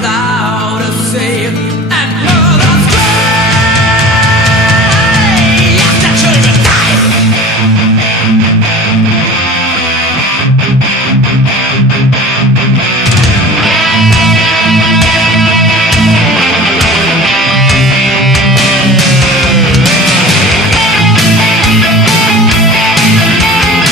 without a sail.